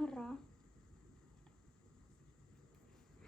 Гора.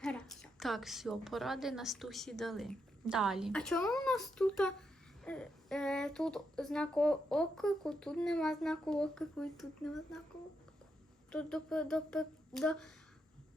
Гора. все. Так, все, поради Настусі дали. Далі. А чому у нас тут, е, е, тут знак оклику, тут нема знаку оклику і тут нема знаку оклику? Тут до, до, до,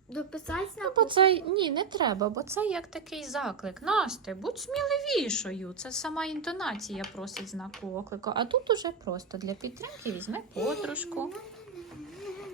дописати знак Бо це ні, не треба, бо це як такий заклик. Насте, будь сміливішою. Це сама інтонація просить знаку оклику. А тут уже просто для підтримки візьми подружку.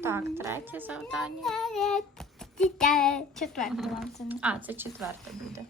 Так, третє завдання. Четверте вам це не. А, це четверте буде.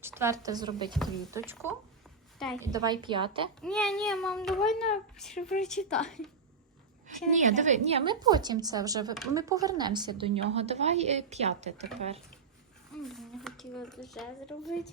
Четверте зробить квіточку. Так. І давай п'яте. Ні, ні, мам, давай на прочитай. Чи не Ні, треба? диви, ні, ми потім це вже ви- ми повернемося до нього. Давай е, п'яте тепер. М, Я хотіла дуже зробити.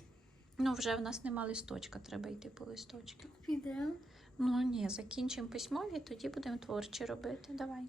Ну, вже в нас нема листочка, треба йти по листочки. Підемо. Ну ні, закінчимо письмові, тоді будемо творчі робити. Давай.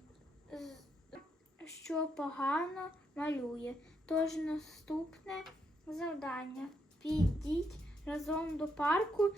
Що погано малює. Тож наступне завдання. Підіть разом до парку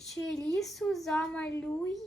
чи лісу, замалюй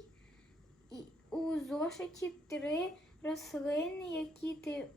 у зошиті три рослини, які ти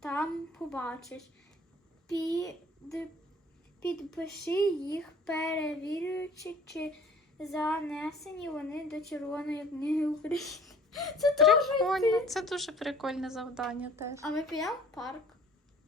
там побачиш. Під, підпиши їх, перевірюючи, чи занесені вони до Червоної книги України. Це Прикольно, це дуже прикольне завдання теж. А ми підемо в парк.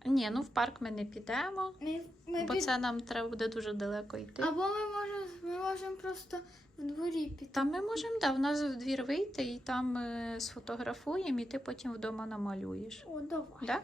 Ні, ну в парк ми не підемо, Ми, ми бо під- це нам треба буде дуже далеко йти. Або ми можемо ми можемо просто в дворі піти. Та ми можемо, да, в нас в двір вийти і там е, сфотографуємо, і ти потім вдома намалюєш. О, давай. Да?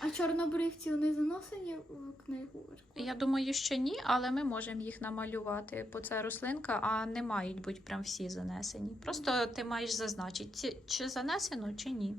А чорнобривці вони заносені в книгу? Я думаю, що ні, але ми можемо їх намалювати, бо це рослинка, а не мають бути прям всі занесені. Просто ти маєш зазначити, чи занесено, чи ні.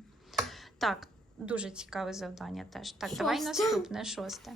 Так, дуже цікаве завдання теж. Так, давай наступне шосте.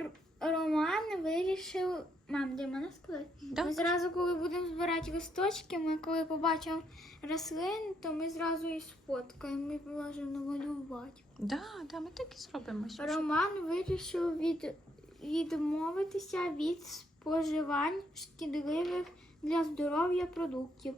Р- Роман вирішив. Мам, для мене сказати? Да? Ми зразу, коли будемо збирати листочки, ми коли побачимо рослин, то ми зразу і сфоткаємо, ми можемо намалювати. Да, да, ми так і зробимо. Сюша. Роман вирішив від, відмовитися від споживань шкідливих для здоров'я продуктів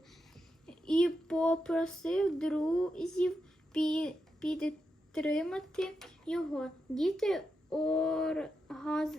і попросив друзів пі- підтримати його. Діти оргаз,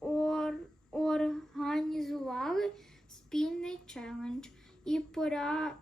ор, організували спільний челендж і пора,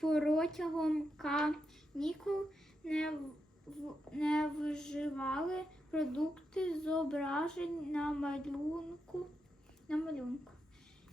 протягом канікул не в- не вживали продукти зображень на малюнку, на малюнку,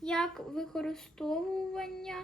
як використовування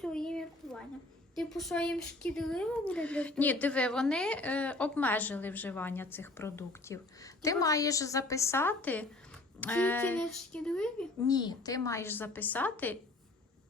свої міркування. Типу, що їм шкідливо буде для Ні, диви, вони е, обмежили вживання цих продуктів. Ти Типу- маєш записати. Тільки е, не шкідливі? Ні, ти маєш записати,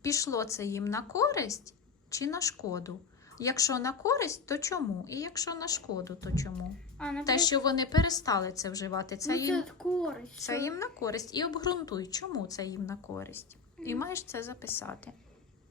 пішло це їм на користь чи на шкоду. Якщо на користь, то чому? І якщо на шкоду, то чому? А, Те, що вони перестали це вживати, це ну, їм, це користь. це їм на користь. І обґрунтуй, чому це їм на користь. І маєш це записати.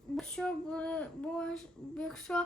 Бо що буде, бо якщо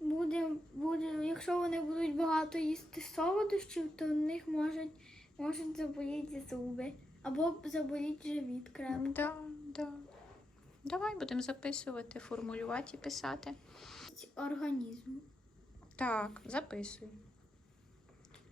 буде, буде, якщо вони будуть багато їсти солодощів, то в них можуть, можуть заболіти зуби. Або заболіти живіт крепко. Да, да. Давай будемо записувати, формулювати і писати. Організм. Так, записуй.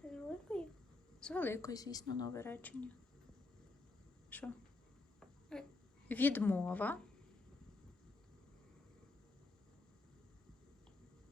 З великою? З великою, звісно, нове речення. Що? Е. Відмова.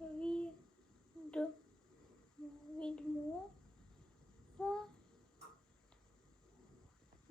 Від... Відмова.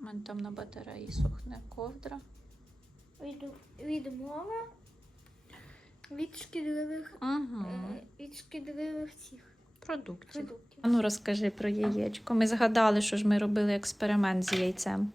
Мене там на батареї сохне ковдра. Від... Відмова від шкідливих, Угу. е, від шкідливих цих Продуктів. продуктів. А ну розкажи про яєчко. Ми згадали, що ж ми робили експеримент з яйцем.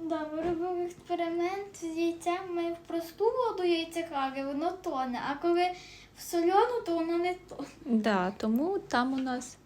Да, ми робили експеримент з яйцем. Ми в просту воду яйця клали, воно тоне, а коли в соляну, то воно не тоне. Да, тому там у нас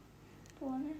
тоне.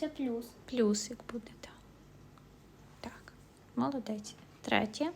Це плюс. плюсик буде. Молодець. Третє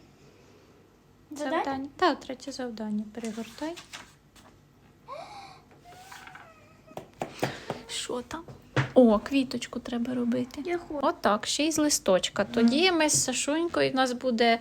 завдання. Так, третє завдання. Перегортай. Що там? О, квіточку треба робити. Я хочу. Отак, ще й з листочка. Тоді ми з Сашунькою, в нас буде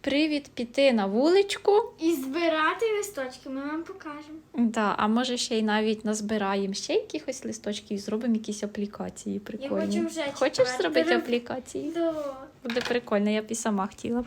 привід піти на вуличку. І збирати листочки ми вам покажемо. Да, а може ще й навіть назбираємо ще якихось листочків і зробимо якісь аплікації прикольні. хочу вже Хочеш читати. зробити аплікації? Да. Буде прикольно, я б і сама хотіла. б.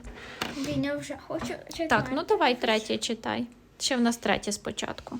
Біня вже хочу читати. Так, ну давай третє читай. Ще в нас третє спочатку.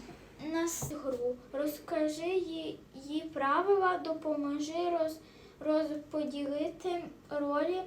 нас гру. Розкажи їй, їй правила, допоможи роз, розподілити ролі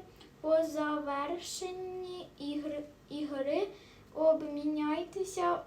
по завершенні ігри, ігри, обміняйтеся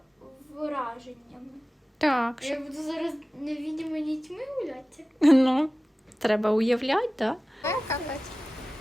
враженнями. Так. Я буду зараз невідомими дітьми гуляти. Ну, треба уявляти, так? Да?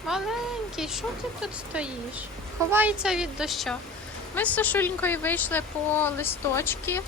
Маленький, що ти тут стоїш? Ховається від дощу. Ми з Сашулькою вийшли по листочки.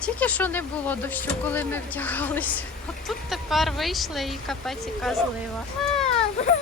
Тільки що не було дощу, коли ми вдягалися. А тут тепер вийшли і капець яка злива.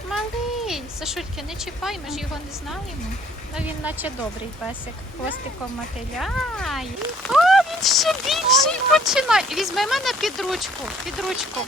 Малий, Сашульки, не чіпай, ми ж його не знаємо. Ну він наче добрий песик. Хвостиком мотиляє. О, він ще більший починає. Візьми мене під ручку, під ручку.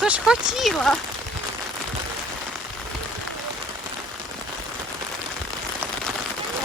То ж хотіла.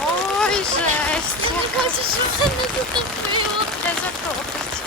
Ой, жесть. Я не хочу, щоб це не затопило. Не затопить.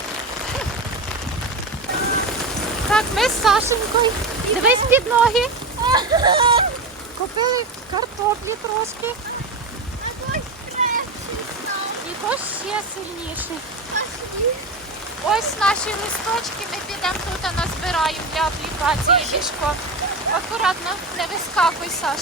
Так, ми з Сашенькою. Дивись під ноги. Купили картоплі трошки. А дощ крепший став. І то ще сильніший. Ось наші листочки, ми підемо тут а назбираємо для аплікації пішком. Акуратно, не вискакуй, Саш.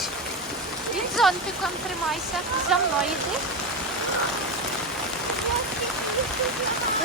Під зонтиком тримайся. За мною йди.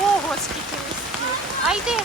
Ого, скільки листків. А йди.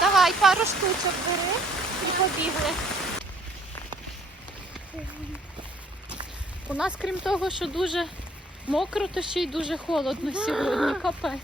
Давай, пару штучок бери і побігли. У нас, крім того, що дуже мокро, то ще й дуже холодно сьогодні. Капець.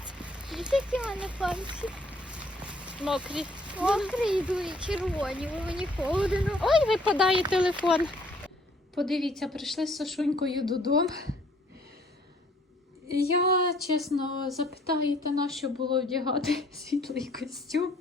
Дивіться, які в мене пальці. Мокрі. Мокрі йдуть червоні, бо мені холодно. Ой, випадає телефон. Подивіться, прийшли з Сашунькою додому. Я, чесно, запитаєте, на що було вдягати світлий костюм.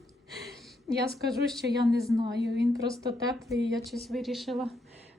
Я скажу, що я не знаю. Він просто теплий, я щось вирішила.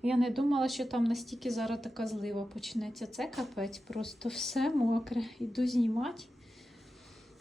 Я не думала, що там настільки зараз така злива почнеться. Це капець, просто все мокре. Іду знімати.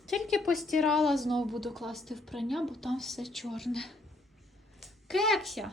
Тільки постирала, знову буду класти в прання, бо там все чорне. Кекся!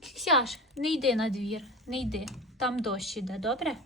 Кіксяш, не йди на двір, не йди. Там дощ іде, добре?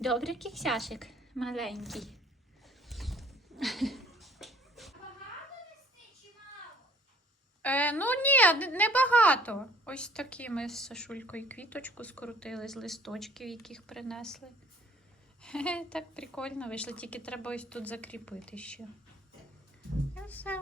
Добре, кіксяшик, маленький. Е, ну ні, небагато. Ось такі ми з Сашулькою квіточку скрутили з листочків, яких принесли. Хе-хе, так прикольно вийшло, тільки треба ось тут закріпити ще. І все.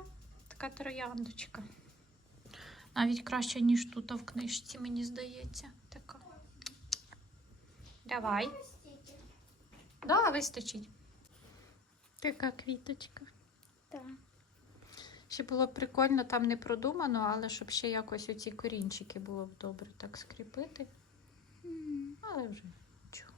Така трояндочка. Навіть краще, ніж тут в книжці, мені здається. Така. Давай. Да, вистачить. Така квіточка. Так. Ще було б прикольно, там не продумано, але щоб ще якось оці корінчики було б добре так скріпити. Але вже нічого.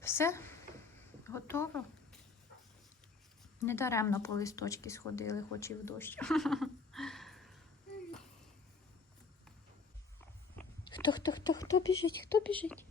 Все, готово. Недаремно по листочки сходили, хоч і в дощ. Хто, хто, хто, хто біжить? Хто біжить?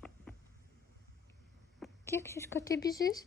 Кексішка, ти біжиш?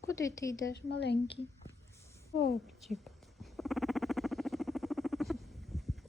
Куди ти йдеш, маленький? Хлопчик.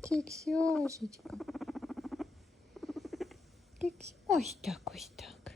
Кексяшечка. Кекс... Ось так, ось так.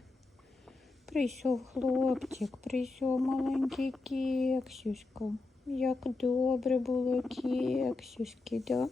Прийшов хлопчик, прийшов маленький кексюшка. Як добре було кексюшки, да?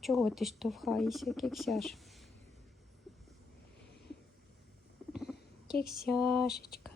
Чого ти штовхаєшся, кексяш? Кексяшечка.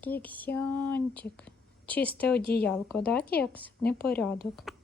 Кексянчик. Чисте одіялко, да, кекс? Непорядок.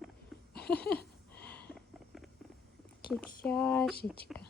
Кексяшечка.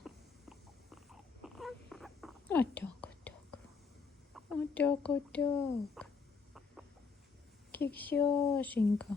Отак, отак. Отак, отак. Кексяшенька.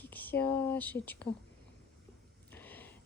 Кексяшечка.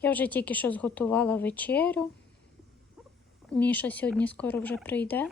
Я вже тільки що зготувала вечерю. Міша сьогодні скоро вже прийде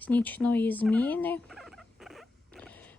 з нічної зміни.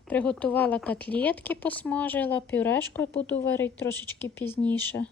Приготувала котлетки, посмажила, пюрешку буду варити трошечки пізніше.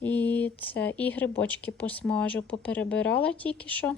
І це, і грибочки посмажу, поперебирала тільки що.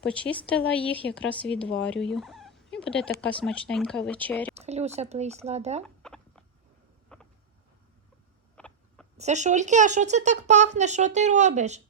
Почистила їх, якраз відварюю. І буде така смачненька вечеря. Люся плисла, да? Сашульки, а що це так пахне? Що ти робиш?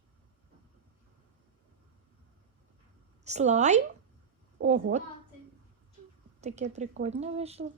Слайм? Ого, таке прикольне вийшло.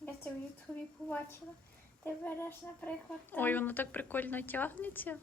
Я це в ютубі побачила. Ти береш, наприклад, там, Ой, воно так прикольно тягнеться.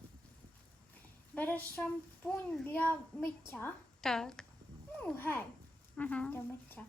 береш шампунь для миття. Так. Ну, гель Угу. для миття.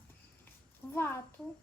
Вату.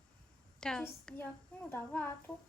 Так. як, ну да, вату.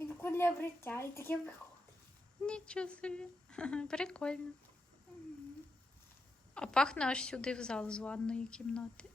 Відку для бриття. І таке виходить. Нічого собі. Прикольно. А пахне аж сюди в зал з ванної кімнати.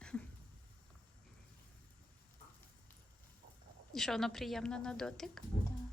І що воно приємно на дотик? Да.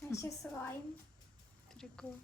Наче слайм. Прикол.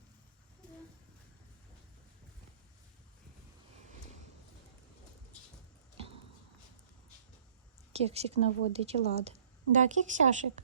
Кексик наводить лад. Да, кексяшик.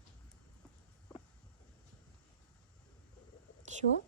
Все?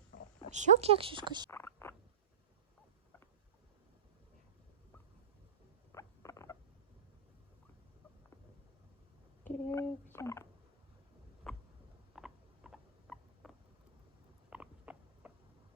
Все, кексишка?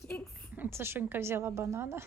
Кексик. Це Шунька взяла банана.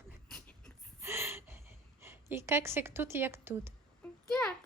І кексик тут як тут. Як,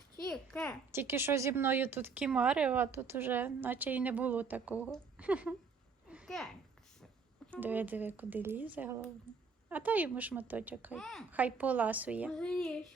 тільки. Що зі мною тут кімарив, а тут уже наче й не було такого. Як. Диви, диви, куди лізе головне. А дай йому шматочок, хай, хай поласує. Гріш.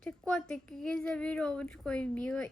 Ти котик, який за вірьовочкою бігає.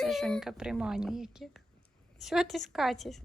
Це Шунька приманює кек. Що ти скачеш?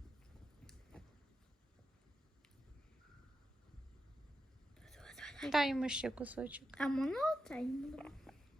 Дай йому ще кусочок. А воно це йому.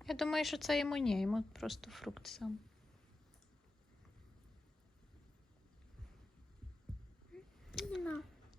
Я думаю, що це йому ні, йому просто фрукт сам.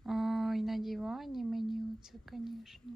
Ой, на дивані мені оце, звісно.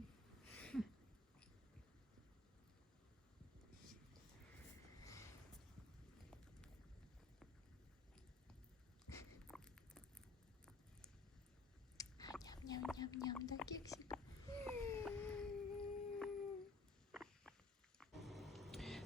Ням-ням-ням, да, кексик.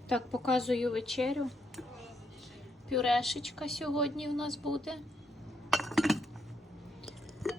Так, показую вечерю. Пюрешечка сьогодні в нас буде.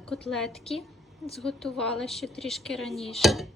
Котлетки зготувала ще трішки раніше.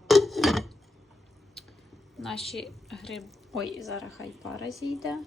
Наші гриб... Ой, зараз хай пара зійде.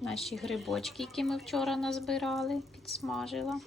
Наші грибочки, які ми вчора назбирали, підсмажила.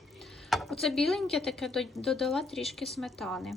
Оце біленьке таке додала трішки сметани.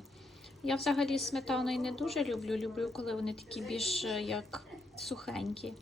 Я взагалі сметаною не дуже люблю. Люблю, коли вони такі більш е, як сухенькі.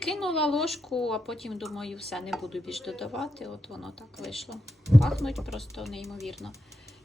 Кинула ложку, а потім думаю, все, не буду більш додавати. От воно так вийшло. Пахнуть просто неймовірно.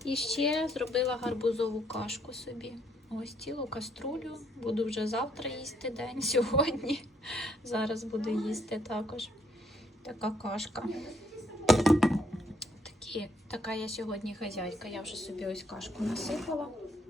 І ще зробила гарбузову кашку собі. Ось цілу каструлю. Буду вже завтра їсти день сьогодні. Зараз буду їсти також. Така кашка. Такі, така я сьогодні хазяйка. Я вже собі ось кашку насипала.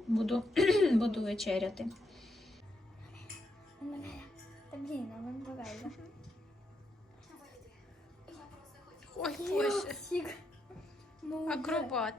Буду, буду вечеряти. Ой. Ну, Акробат.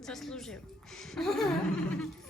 Заслужив.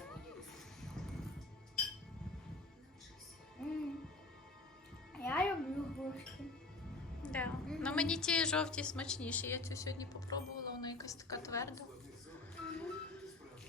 Ну мені ті жовті смачніші. Я цю сьогодні попробувала, вона якась така тверда.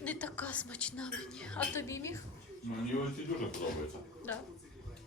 Не така смачна мені. А тобі міг? Мені ось ці дуже подобається. Да.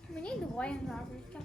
Мені двоє нравиться.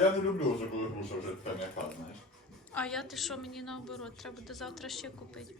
Я не люблю вже, коли груша вже така м'яка, знаєш. А я ти що мені наоборот, треба до завтра ще купити.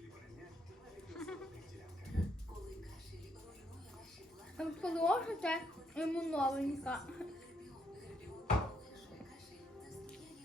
Положите йому новенька.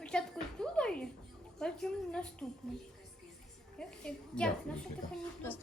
спочатку сюди, потім наступний. Як ти? Як? На що ти поніс?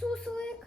Суслик.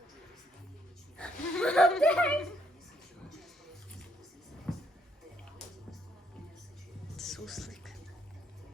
Суслик.